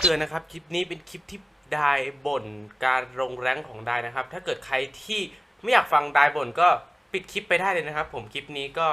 เตือนนะครับ คลิปนี้เป็นคลิปที่ไดายบ่นการลงแรงของไดายนะครับ ถ้าเกิดใครที่ไม่อยากฟังไดายบ่นก็ปิดคลิปไปได้เลยนะครับ ผมคลิปนี้ก็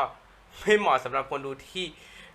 ไม่เหมาะสำหรับคนดูที่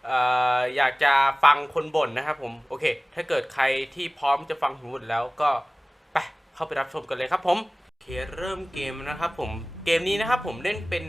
ออยากจะฟังคนบ่นนะครับ ผมโอเค ถ้าเกิดใครที่พร้อมจะฟังผมบ่นแล้วก็ไปเข้าไปรับชมกันเลยครับผมโอเคเริ่มเกมนะครับ ผมเกมนี้นะครับ ผมเล่นเป็น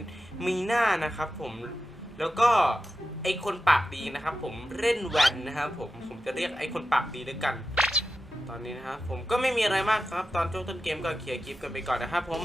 มีน่านะครับ ผม แล้วก็ไอคนปากดีนะครับ ผมเล่นแวนนะครับผมผมจะเรียกไอคนปากดีด้วยกัน ตอนนี้นะครับผมก็ไม่มีอะไรมากครับ ตอนช่วงต้นเกมก็เคลียร์คลิปกันไปก่อนนะครับผม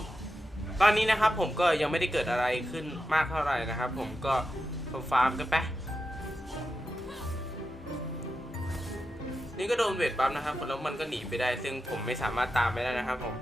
ตอนนี้นะครับผมก็ยังไม่ได้เกิดอะไรขึ้นมากเท่าไหร่นะครับผมก็ฟาร์มกันไปนี่ก็โดนเวทบัมนะครับแล้วมันก็หนีไปได้ ซึ่งผมไม่สามารถตามไปได้นะครับผม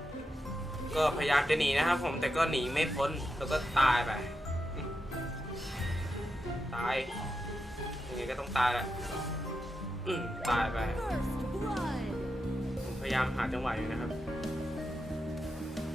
ก็พยายามจะหนีนะครับผมแต่ก็หนีไม่พ้นแล้วก็ตายไป ตาย ยังไงก็ต้องตายแหละตายไป ผมพยายามหาจังหวะอยู่นะครับ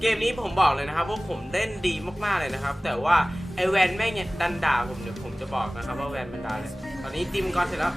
เกมนี้ผมบอกเลยนะครับว่าผมเล่นดีมากๆเลยนะครับ แต่ว่าไอแวนแม่งเนี่ยดันด่าผมเดี๋ยวผมจะบอกนะครับว่าแวนมันด่าเลยตอนนี้ติมก่อนเสร็จแล้ว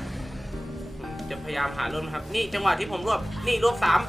ผมจะพยายามหาร่นครับ นี่จังหวะที่ผมรวบ นี่รวบสาม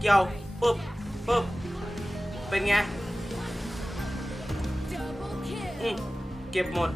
เกี่ยวปุ๊บปุ๊บเป็นไงเก็บหมด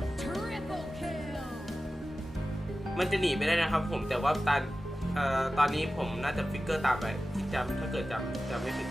มันจะหนีไม่ได้นะครับ ผมแต่ว่าตอนตอนนี้ผมน่าจะฟิกเกอร์ตามไปที่จำถ้าเกิดจำจำไม่ผิด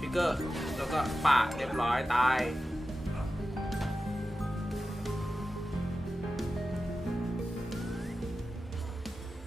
ฟิกเกอร์แล้วก็ปาเรียบร้อยตาย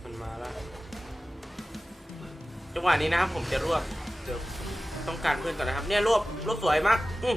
มันมาแล้วจังหวะนี้นะครับผมจะรวบเดี๋ยวต้องการเพื่อนก่อนนะครับ เนี่ยรวบรวบสวยมากอื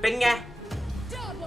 เป็นไง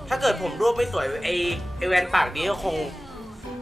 ถ้าเกิดผมรวบไม่สวยไอไอแวนปากนี้ก็คง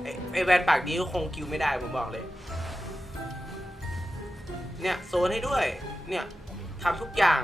ไอ้ไอแวนปากดีก็คงคิวไม่ได้ผมบอกเลย เนี่ยโซนให้ด้วย เนี่ยทำทุกอย่าง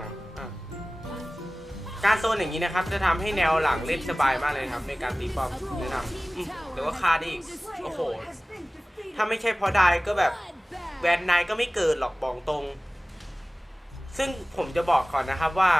การโซนอย่างนี้นะครับ จะทำให้แนวหลังเล่นสบายมากเลยครับ ในการตีป้อมแนะนำแต่ว่าคาดอีก โอ้โห ถ้าไม่ใช่เพอได้ก็แบบแวนนายก็ไม่เกิดหรอกบอกตรง ซึ่งผมจะบอกก่อนนะครับว่า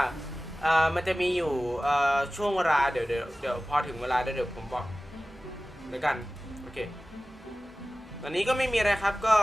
มันจะมีอยู่ช่วงเวลาเดี๋ยวเดี๋ยวเดี๋ยวพอถึงเวลาเดี๋ยวเดี๋ยวผมบอก แล้วกัน โอเค ตอนนี้ก็ไม่มีอะไรครับ ก็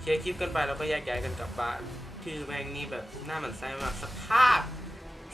เคลียร์คลิปกันไปแล้วก็แยกย้ายกันกลับบ้าน คือแมงนี่แบบหน้าหมันไส้มาก สภาพ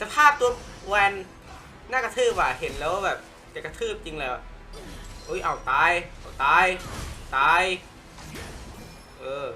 สภาพตัวแวนหน้ากระทืบอะ เห็นแล้วแบบจะกระทืบจริงเลยอุ้ย เอาตาย เอาตาย ตาย เออ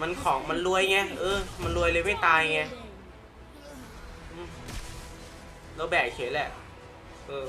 มันของมันรวยไง เออ มันรวยเลยไม่ตายไงอืมแล้วแบกเฉยแหละ เออ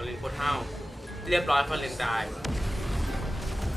อร์เรนโคตรห้าวเรียบร้อยฟอร์เรนตาย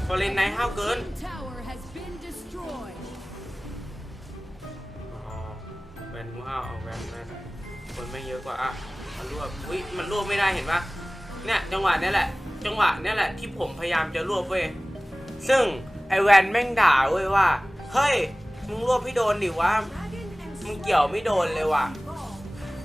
ฟอร์เรนไนท์ห้าวเกินแวนกูห้าวเอาแวนแวนคนไม่เยอะกว่าอะมันรวบอุ้ยมันรวบไม่ได้เห็นปะเนี่ยจังหวะเนี้ยแหละ จังหวะเนี้ยแหละที่ผมพยายามจะรวบเว้ยซึ่งไอแวนแม่งด่าเว้ยว่าเฮ้ยมึงรวบพี่โดนดิวะมึงเกี่ยวไม่โดนเลยว่ะ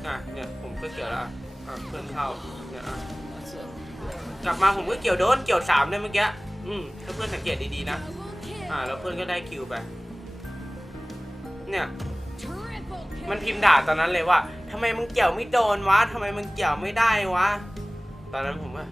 อะเนี่ยผมก็เกี่ยวแล้วอะอะเพื่อนเข้าเนี่ยอะ กลับมาผมก็เกี่ยวโดนเกี่ยวสามได้เมื่อกี้อืมถ้าเพื่อนสังเกตดีๆนะ อ่า แล้วเพื่อนก็ได้คิวไป เนี่ย มันพิมพ์ด่าตอนนั้นเลยว่าทำไมมึงเกี่ยวไม่โดนวะทำไมมึงเกี่ยวไม่ได้วะ ตอนนั้นผมว่า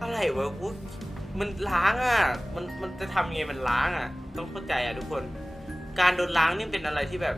อะไรวะกูมันล้างอะ มันมันจะทำยังไงมันล้างอะ ต้องเข้าใจอะทุกคน การโดนล้างนี่เป็นอะไรที่แบบ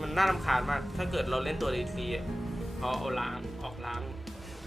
มันน่ารำคาญมาก ถ้าเกิดเราเล่นตัวดีซีอะเขาเอาล้างออกล้าง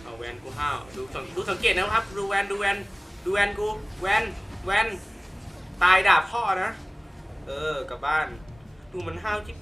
เอาแวนกูห้าวดูสังดูสังเกตนะครับ ดูแวนดูแวนดูแวนกูแวนแวนตายด่าพ่อนะ เออกลับบ้าน ดูมันห้าวจิ๊บ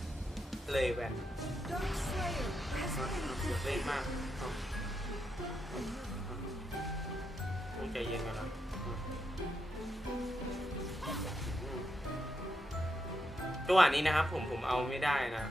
เลยแวนเอาเอาเสียเล่นมากต้องใจเย็นกันนะจังหวะนี้นะครับผมผมเอาไม่ได้นะ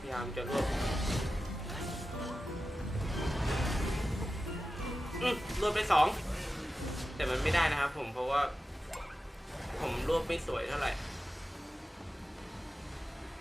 พยายามจะรวบ วบไปสองแต่มันไม่ได้นะครับผมเพราะว่า ผมรวบไม่สวยเท่าไหร่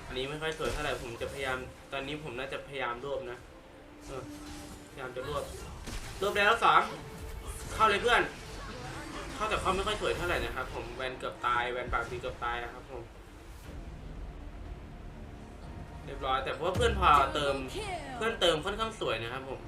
อันนี้ไม่ค่อยสวยเท่าไหร่ผมจะพยายาม ตอนนี้ผมน่าจะพยายามรวบนะพยายามจะรวบรวบได้แล้วสองเข้าเลยเพื่อน เข้าแต่เข้าไม่ค่อยสวยเท่าไหร่นะครับ ผมแวนเกือบตายแวนปากดีเกือบตายนะครับผมเรียบร้อยแต่เพราะว่าเพื่อนพอเติมเพื่อนเติมค่อนข้างสวยนะครับผม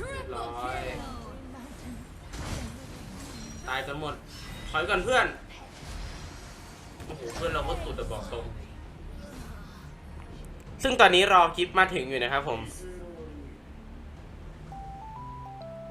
Triple Rồi. kill. ตายกันหมด ถอยก่อนเพื่อน โอ้โห เพื่อนเราก็สุดแต่บอกตรง ซึ่งตอนนี้รอกิฟมาถึงอยู่นะครับผม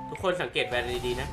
ทุกคนสังเกตแวนดีๆนะ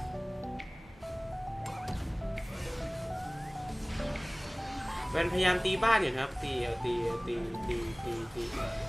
แวนพยายามตีบ้านอยู่นะครับ ตีเอาตีเอาตีตีตีตี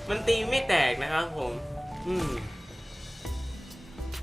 มันตีไม่แตกนะครับผม อืม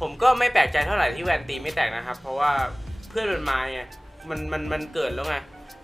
ผมก็ไม่แปลกใจเท่าไหร่ที่แวนตีไม่แตกนะครับ เพราะว่าเพื่อนมันมาไงมันมันมันเกิดแล้วไง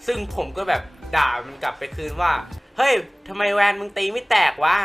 ซึ่งผมก็แบบด่ามันกลับไปคืนว่า เฮ้ยทำไมแวนมึงตีไม่แตกวะ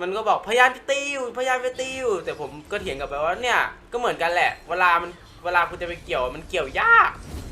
มันก็บอกพยายามจะตีอยู่พยายามจะตีอยู่แต่ผมก็เถียงกลับไปว่าเนี่ยก็เหมือนกันแหละ เวลามันเวลาคุณจะไปเกี่ยวมันเกี่ยวยาก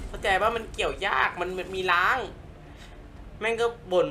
เข้าใจว่ามันเกี่ยวยากมันมันมีล้าง แม่งก็บ่น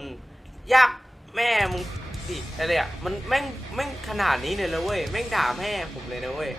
ยากแม่มึง ดิอะไรอะมันแม่งแม่งขนาดนี้เลยนะเว้ยแม่งด่าแม่ผมเลยนะเว้ย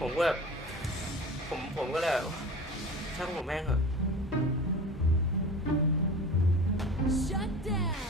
ผมก็แบบผมผมก็เลยแบบช่างผมแม่งเหอะ Shut down.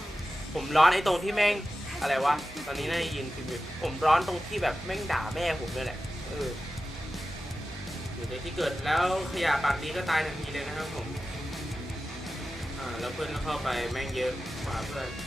ผมร้อนไอ้ตรงที่แม่งอะไรวะตอนนี้น่าจะยินพิมพ์อยู่ผมร้อนตรงที่แบบแม่งด่าแม่ผมด้วยแหละเอออยู่ในที่เกิดแล้วขยะปากดีก็ตายทันทีเลยนะครับผมอ่าแล้วเพื่อนก็เข้าไปแม่งเยอะกว่าเพื่อนอะ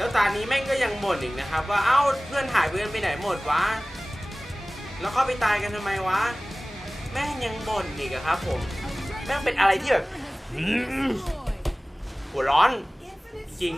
แล้วตานี้แม่งก็ยังบ่นอีกนะครับ ว่าเอ้าเพื่อนหายเพื่อนไปไหนหมดวะ แล้วเข้าไปตายกันทำไมวะ แม่งยังบ่นอีกอะครับ ผม แม่งเป็นอะไรที่แบบหัวร้อนจริง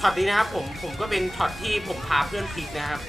ช็อตนี้นะครับผมผมก็เป็นช็อตที่ผมพาเพื่อนพลิกนะครับ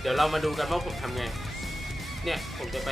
เดี๋ยวเรามาดูกันว่าผมทำไง เนี่ยผมจะไป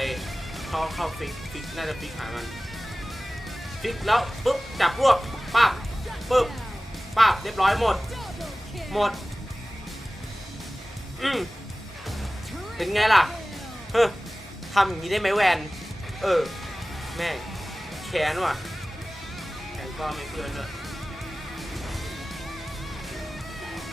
เข้าเข้าฟิกฟิกน่าจะฟิกหามันฟิกแล้วปุ๊บจับรวบปั๊บปุ๊บปั๊บเรียบร้อยหมด หมด อืมเป็นไงล่ะ เฮ้อทำอย่างนี้ได้ไหมแวน เออ แม่แค้นว่ะแค้นก็ไม่เพื่อนด้วย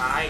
ตาย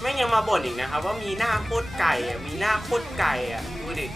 แม่งยังมาบ่นอีกนะครับ ว่ามีหน้าโคตรไก่อะมีหน้าโคตรไก่อะดูดิ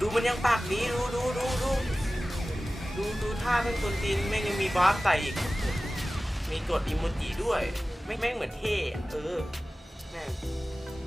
ดูมันยังปากดีดูดูดูดู ดูดูท่าเป็นคนตีนแม่งยังมีบอสใส่อีก มีกดอิโมจิด้วยไม่แม่งเหมือนเท่เออแม่ง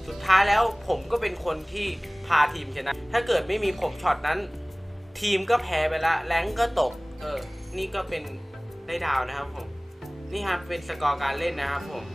สุดท้ายแล้วผมก็เป็นคนที่พาทีมชนะ ถ้าเกิดไม่มีผมช็อตนั้น ทีมก็แพ้ไปละแรงก็ตก เออ นี่ก็เป็นได้ดาวนะครับผม นี่ครับเป็นสกอร์การเล่นนะครับผม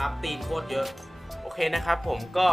รับตีนโคตรเยอะ โอเคนะครับผมก็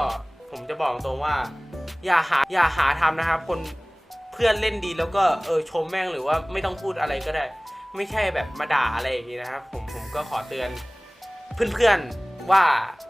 ผมจะบอกตรงว่า อย่าหาอย่าหาทำนะครับ คน พื่อนเล่นดีแล้วก็เออชมแม่งหรือว่าไม่ต้องพูดอะไรก็ได้ ไม่ใช่แบบมาด่าอะไรอย่างนี้นะครับผมผมก็ขอเตือนเพื่อนๆว่า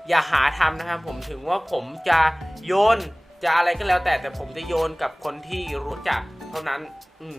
อย่าหาทำนะครับผมถึงว่าผมจะโยนจะอะไรก็แล้วแต่แต่ผมจะโยนกับคนที่รู้จักเท่านั้น อืม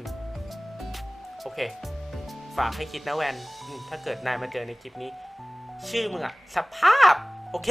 โอเค ฝากให้คิดนะแวนถ้าเกิดนายมาเจอในคลิปนี้ ชื่อมึงอะสภาพ โอเค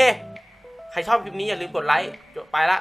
ใครชอบคลิปนี้อย่าลืมกดไลค์จบไปละ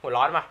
หัวร้อนมา